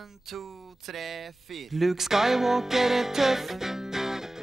En, to, tre, fire. Luke Skywalker er tøff.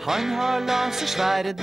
Han har lasersverd.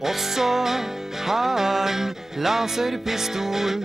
Også har han laserpistol.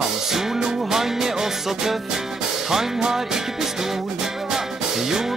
Han Solo, han er også tøff. Han har ikke pistol. Jo,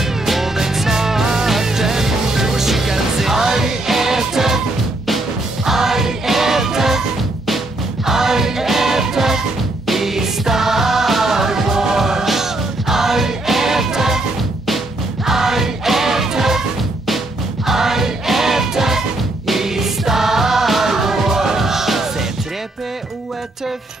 er tøff,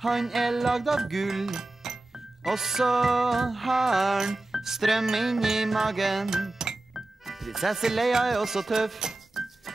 han er lagd av gull. Og så har han strøm inni magen. Prinsesse Leia er også tøff.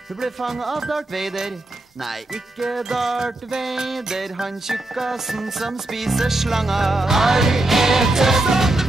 Hun ble fanga av Darth Vader. Nei, ikke Darth Vader, han tjukkasen som spiser slanger. Han er tøff.